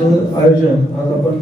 कार्यक्रमाचं आयोजन. आज आपण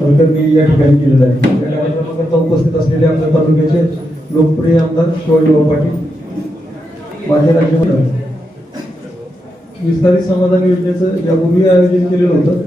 तालुक्यांनी या ठिकाणी केलेलं आहे. या कार्यक्रमाकरता उपस्थित असलेले आमच्या तालुक्याचे लोकप्रिय आमदार शिवाजीराव पाटील माजी राज्यमंत्री. विस्तारित समाधान योजनेचं यापूर्वी आयोजन केलेलं होतं.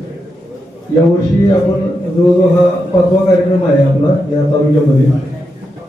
यावर्षी आपण जवळजवळ हा पाचवा कार्यक्रम आहे आपला या तालुक्यामध्ये.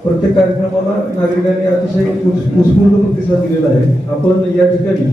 प्रत्येक कार्यक्रमाला नागरिकांनी अतिशय उत्स्फूर्त प्रतिसाद दिलेला आहे. आपण या ठिकाणी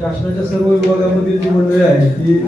शासनाच्या सर्व विभागामधील जी मंडळी आहे ती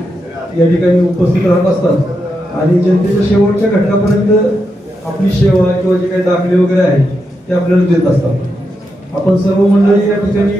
या ठिकाणी उपस्थित राहत असतात आणि जनतेच्या शेवटच्या घटकापर्यंत आपली सेवा किंवा जे काही दाखले वगैरे आहेत ते आपल्याला देत असतात. आपण सर्व मंडळी या ठिकाणी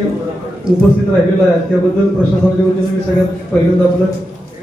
उपस्थित राहिलेलो आहे त्याबद्दल प्रशासनाच्या वतीने मी सगळ्यात पहिल्यांदा आपलं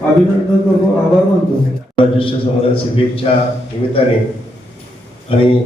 अभिनंदन करतो आभार मानतो. ज्येष्ठ समाजात सिद्धिकच्या निमित्ताने आणि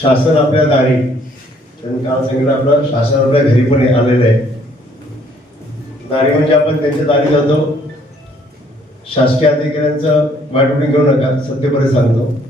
शासन आपल्या दारी त्यांनी काल सांगितलं आपलं शासन आपल्या घरी पण आलेलं आहे. दारी म्हणजे आपण त्यांच्या दारी जातो. शासकीय अधिकाऱ्यांचं वाटवणी घेऊ नका सत्यपणे सांगतो.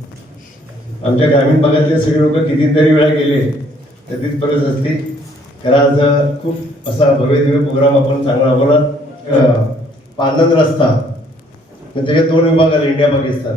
आमच्या ग्रामीण भागातले सगळे लोक कितीतरी वेळा गेले तर तिथपर्यंत असतील तर आज खूप असा भव्य दिव्य प्रोग्राम आपण चांगला राबवला. अं, रस्ता त्याचे दोन विभाग आले इंडिया पाकिस्तान.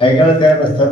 ऐकायला तयार नसतात.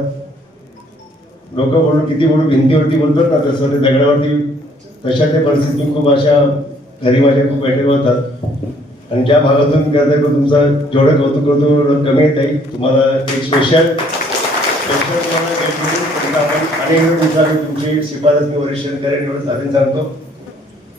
लोक बोलून किती बोलून भिंतीवरती बोलतात ना तसं ते दगडावरती. तशा त्या परिस्थिती खूप अशा घरी माझ्या खूप बैठक होतात. आणि ज्या भागातून करता तुमचं जेवढं कौतुक करतो तेवढं कमी येत आहे तुम्हाला एक स्पेशल स्पेशल तुमची शिफारस मी वरिष्ठ करेन एवढं साधन सांगतो.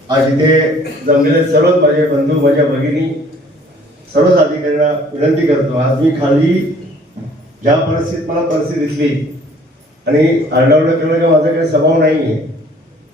आज इथे जमलेले सर्व माझे बंधू माझ्या भगिनी सर्वच अधिकाऱ्यांना विनंती करतो. आज मी खाली ज्या परिस्थितीत मला परिस्थिती दिसली आणि आरडाओरडा करणं का माझा काही स्वभाव नाही आहे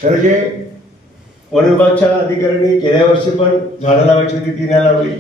खरं जे वन विभागच्या अधिकाऱ्यांनी गेल्या वर्षी पण झाडं लावायची होती ती नाही लावली.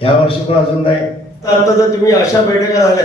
ह्या वर्षी पण अजून नाही. तर आता जर तुम्ही अशा बैठका झाल्या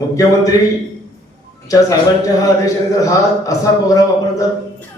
मुख्यमंत्रीच्या साहेबांच्या हा आदेशाने जर हा असा प्रोग्राम आपण जर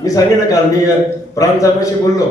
मी सांगितलं काल मी प्राण साहेबांशी बोललो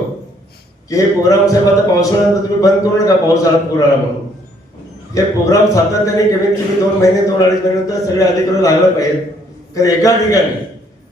की हे प्रोग्राम साहेब आता पावसाळ्यानंतर तुम्ही बंद करू नका पावसाळ्यात आला म्हणून. हे प्रोग्राम सातत्याने कमीत कमी दोन महिने दोन अडीच महिन्यानंतर सगळे अधिकारी लागले पाहिजेत तर एका ठिकाणी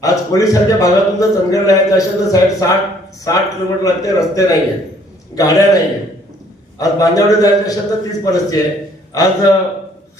आज पोलिसांच्या भागातून जर चंदगड यायचं असेल तर साहेब साठ साठ किलोमीटर लागते रस्ते नाही आहेत गाड्या नाही आहेत आज बांदेवाडी जायचं असेल तर तीच परिस्थिती आहे. आज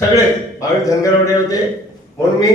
सगळेच सगळे भाविक धनगरवडे होते. म्हणून मी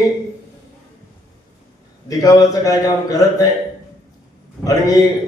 दिखावाचं काय काम करत नाही. आणि मी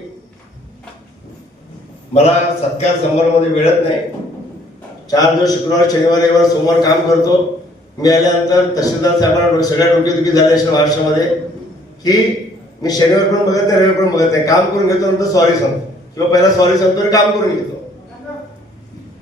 मला सत्कार समारंभामध्ये मिळत नाही. चार दिवस शुक्रवार शनिवार रविवार सोमवार काम करतो. मी आल्यानंतर तहसीलदार साहेबांना सगळ्या डोकेदुखी झाल्या महाराष्ट्रामध्ये. की मी शनिवार पण बघत नाही रविवार पण बघत नाही. काम करून घेतो नंतर सॉरी सांगतो. किंवा पहिला सॉरी सांगतो काम करून घेतो.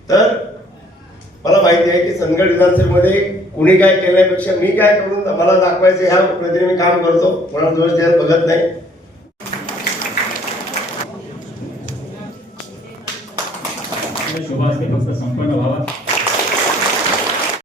तर मला माहिती आहे की सनगड विधानसभेमध्ये कुणी काय केल्यापेक्षा मी काय करून मला दाखवायचं ह्या पद्धतीने मी काम करतो. कोणाला दोष द्यायला बघत नाही. शोभा असते फक्त संपन्न व्हावा.